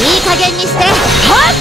いい加減にして。はっ！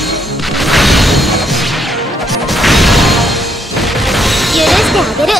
許してあげる。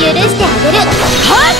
許してあげる。はっ！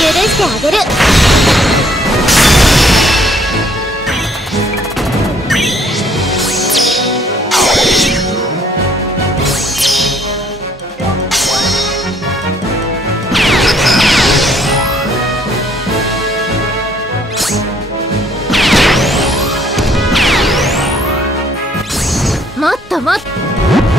許してあげる。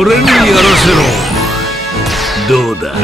俺にやらせろ。どうだ？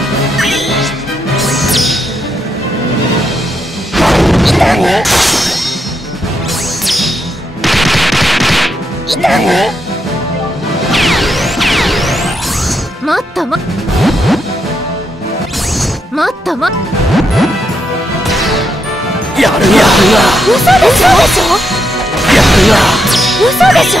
嘘でしょ？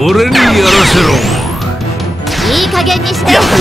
俺にやらせろ。いい加減にして。やる嘘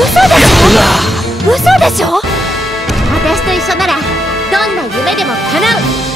でしょ？嘘でしょ？私と一緒ならどんな夢でも叶う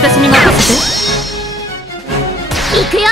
私に任せて。いくよ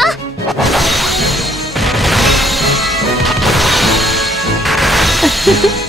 いくよ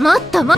もっともっ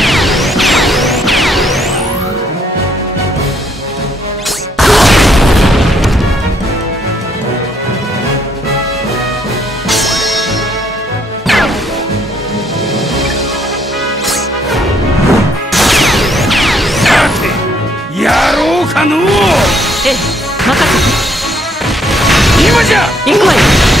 因为。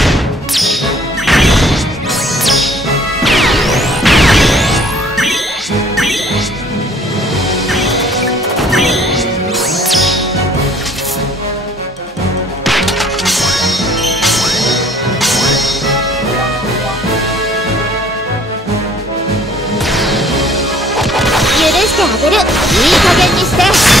あげる。いい加減にして。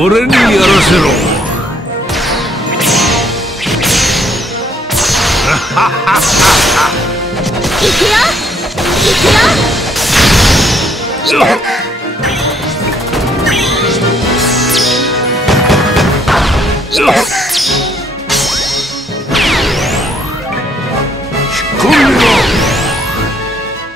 俺にやらせろ。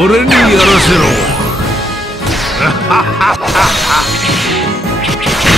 俺にやらせろ。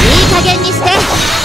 いい加減にして。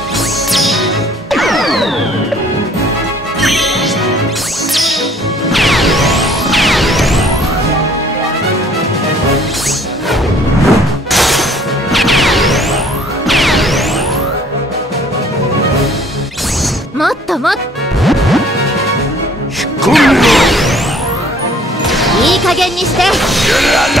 You're not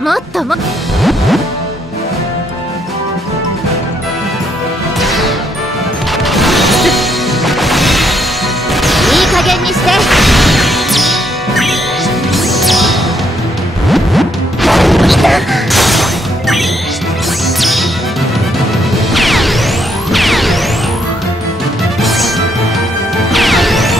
もっとも。い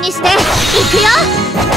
にしていくよ。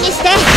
にして。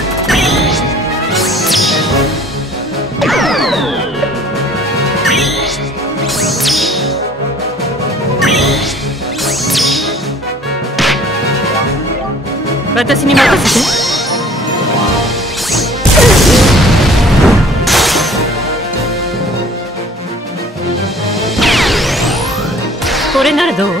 いいならどう？許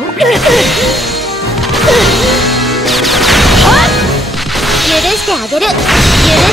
してあげる。許し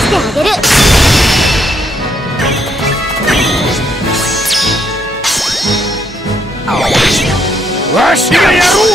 てあげる。わしがやろう！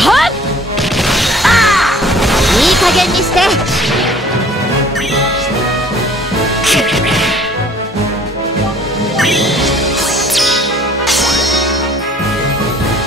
はっ！いい加減にして。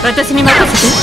私に任せて。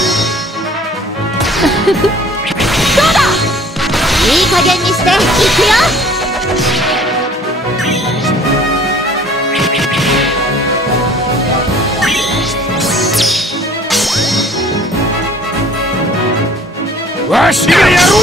いい加減にしていくよ。わしがやろう！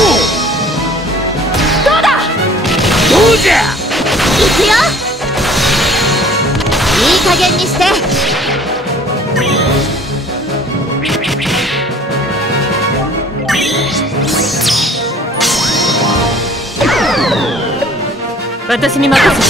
どうだ？どうじゃ？いくよ。いい加減にして私に任せて。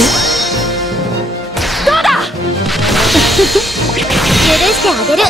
許してあげる。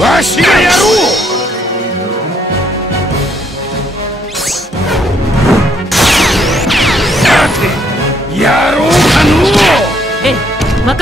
わしがやろう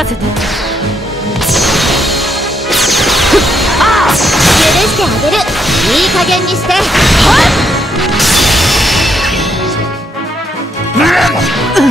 せて。ああ許してあげる。いい加減にして。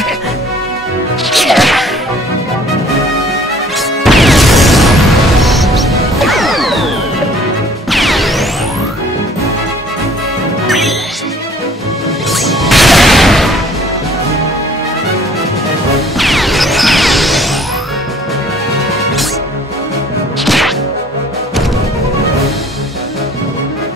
も